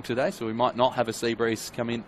today, so we might not have a sea breeze come in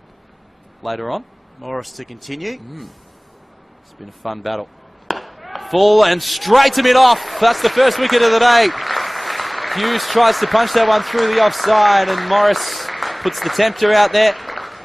later on. Morris to continue. Mm. It's been a fun battle. Full and straight to mid off. That's the first wicket of the day. Hughes tries to punch that one through the offside, and Morris puts the tempter out there.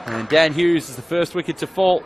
And Dan Hughes is the first wicket to fall.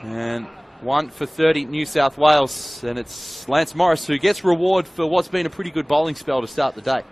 And one for 30 New South Wales. And it's Lance Morris who gets reward for what's been a pretty good bowling spell to start the day.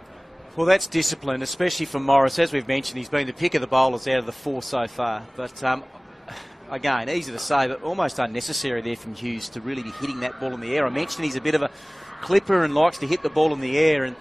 Well, that's discipline, especially from Morris. As we've mentioned, he's been the pick of the bowlers out of the four so far. But um, again, easy to say, but almost unnecessary there from Hughes to really be hitting that ball in the air. I mentioned he's a bit of a clipper and likes to hit the ball in the air. And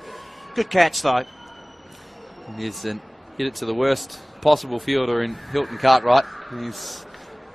good catch, though. It is, and hit it to the worst possible fielder in Hilton Cartwright. He's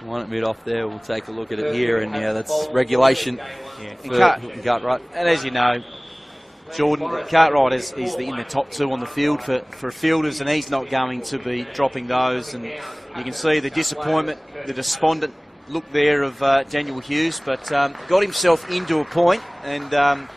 one at mid off there. We'll take a look at it here, and yeah, that's regulation yeah. for Cart- Hilton Cartwright. And as you know, Jordan Cartwright is, is the, in the top two on the field for, for fielders, and he's not going to be dropping those. And you can see the disappointment, the despondent look there of uh, Daniel Hughes, but um, got himself into a point and um,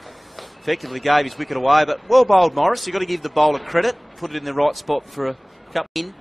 effectively gave his wicket away. But well bowled, Morris. You've got to give the bowler credit, put it in the right spot for a couple in.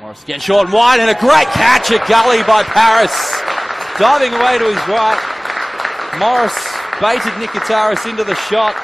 Morris getting short and wide, and a great catch at gully by Paris. Diving away to his right. Morris baited Nikitaras into the shot.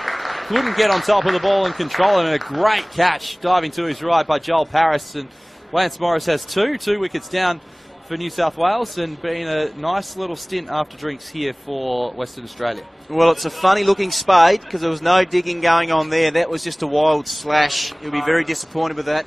Couldn't get on top of the ball and control it, and a great catch diving to his right by Joel Paris. And Lance Morris has two, two wickets down for New South Wales, and been a nice little stint after drinks here for Western Australia. Well, it's a funny looking spade because there was no digging going on there. That was just a wild slash. He'll be very disappointed with that.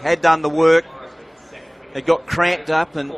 Had done the work, It got cramped up and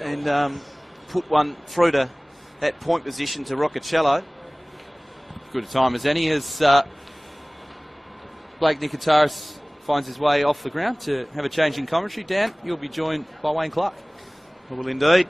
and um, put one through to that point position to Rocchiccioli. Good a time as any as uh, Blake Nikitaras finds his way off the ground to have a change in commentary. Dan, you'll be joined by Wayne Clark. Well, indeed.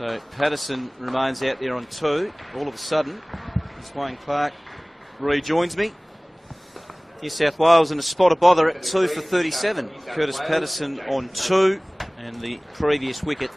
So Patterson remains out there on two. All of a sudden, as Wayne Clark rejoins me. New South Wales in a spot of bother at two for 37. Curtis Patterson on two, and the previous wicket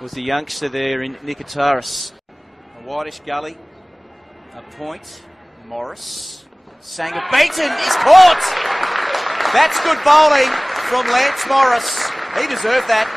was the youngster there in Nikitaras. A whitish gully, a point. Morris. Sangha beaten, he's caught! That's good bowling from Lance Morris. He deserved that.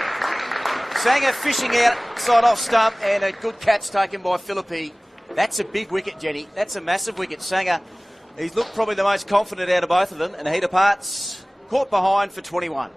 Sangha fishing outside off stump, and a good catch taken by Philippe. That's a big wicket, Jenny. That's a massive wicket. Sangha, He's looked probably the most confident out of both of them, and Heater Parts caught behind for 21.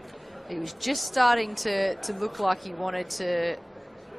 He was just starting to, to look like he wanted to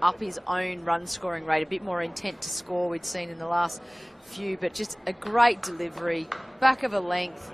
up his own run scoring rate, a bit more intent to score we'd seen in the last few, but just a great delivery, back of a length.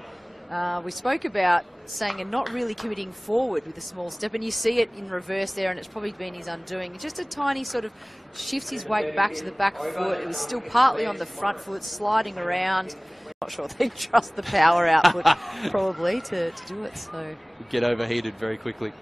Uh, we spoke about saying and not really committing forward with a small step, and you see it in reverse there, and it's probably been his undoing. Just a tiny sort of shifts his weight back to the back foot. It was still partly on the front foot, sliding around not sure they trust the power output probably to, to do it. So get overheated very quickly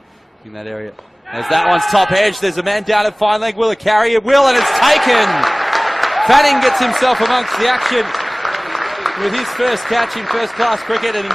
in that area. As that one's top edge, there's a man down at fine leg. Will it carry it? Will, and it's taken. Fanning gets himself amongst the action with his first catch in first class cricket, and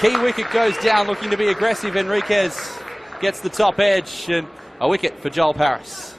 key wicket goes down, looking to be aggressive. Henriques gets the top edge, and a wicket for Joel Paris.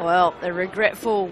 Well, a regretful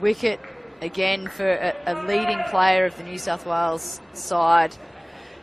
wicket again for a, a, leading player of the New South Wales side.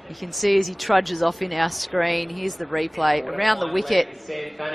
You can see as he trudges off in our screen. Here's the replay around the wicket,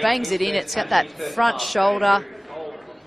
bangs it in. It's got that front shoulder,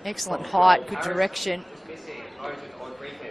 excellent height, good direction.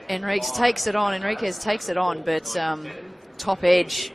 Henriques takes it on. Henriques takes it on, but um, top edge.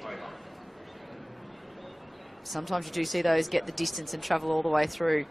Sometimes you do see those get the distance and travel all the way through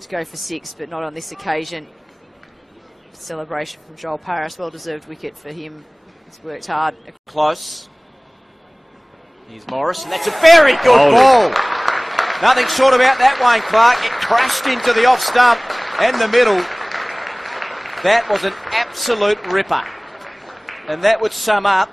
to go for six, but not on this occasion celebration from Joel Paris. Well deserved wicket for him. He's worked hard. Close. Here's Morris, and that's a very good Holy. ball. Nothing short about that, Wayne Clark. It crashed into the off stump and the middle. That was an absolute ripper. And that would sum up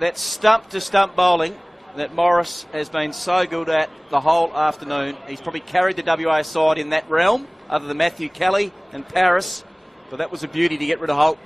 that stump to stump bowling that Morris has been so good at the whole afternoon. He's probably carried the WA side in that realm, other than Matthew Kelly and Paris. But that was a beauty to get rid of Holt.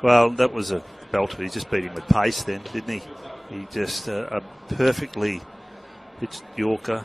Well, that was a belter. He just beat him with pace then, didn't he? He just uh, a perfectly pitched Yorker.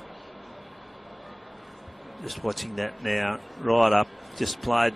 Just watching that now, right up just played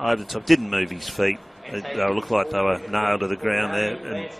over the top. Didn't move his feet. They, they looked like they were nailed to the ground there, and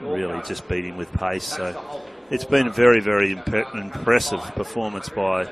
really just beat him with pace. So it's been a very, very imp- impressive performance by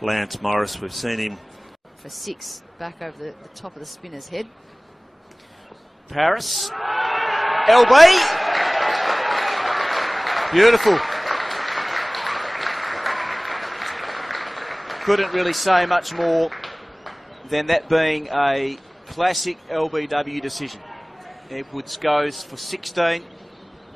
Lance Morris. We've seen him For six, back over the, the top of the spinner's head. Paris. LB. Beautiful. Couldn't really say much more than that being a classic LBW decision. Edwards goes for 16.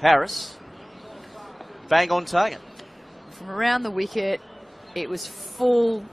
Paris. Bang on target. From around the wicket, it was full,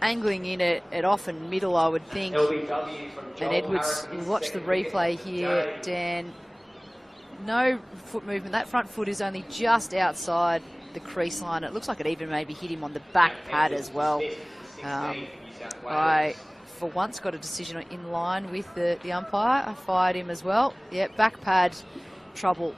angling in it at off and middle, I would think. And Edwards, you watch the replay here, Dan. No foot movement. That front foot is only just outside the crease line. It looks like it even maybe hit him on the back pad as well. Um, I, for once, got a decision in line with the, the umpire. I fired him as well. Yeah, back pad, trouble.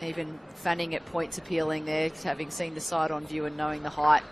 Even Fanning at points appealing there, having seen the side on view and knowing the height.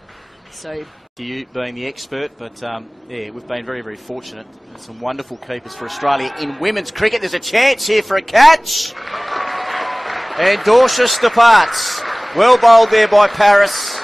So you being the expert, but um, yeah, we've been very, very fortunate. Some wonderful keepers for Australia in women's cricket. There's a chance here for a catch. And Dwarshuis departs. Well bowled there by Paris.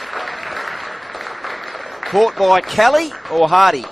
Caught by Kelly or Hardie.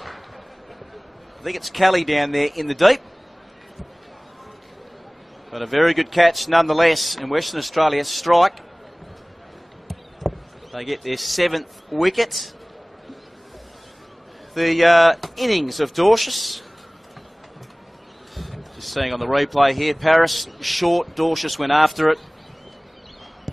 I think it's Kelly down there in the deep. But a very good catch nonetheless. in Western Australia strike. They get their seventh wicket. The uh, innings of Dwarshuis. Just seeing on the replay here, Paris short, Dwarshuis went after it.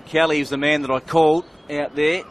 Kelly is the man that I called out there.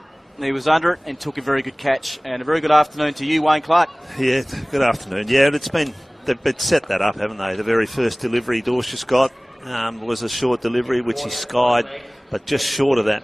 He was under it and took a very good catch. And a very good afternoon to you, Wayne Clark. Yeah, good afternoon. Yeah, it's been they've set that up, haven't they? The very first delivery Dwarshuis got um, was a short delivery, which he skied, but just short of that.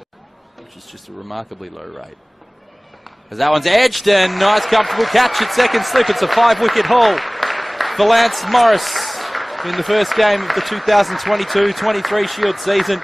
Which is just a remarkably low rate. As that one's edged and nice comfortable catch at second slip. It's a five wicket haul for Lance Morris in the first game of the 2022-23 Shield season.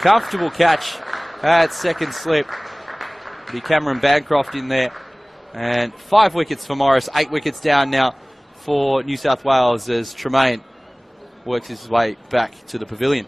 Comfortable catch at second slip. The Cameron Bancroft in there. And five wickets for Morris, eight wickets down now for New South Wales as Tremain works his way back to the pavilion.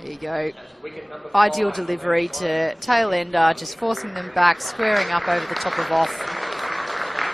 There you go. Ideal delivery to tail ender, just forcing them back, squaring up over the top of off.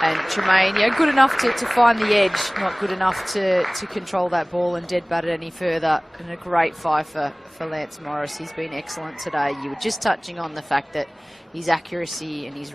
And Tremain, yeah, good enough to, to find the edge, not good enough to, to control that ball and dead bat it any further. And a great five for, for Lance Morris. He's been excellent today. You were just touching on the fact that his accuracy and his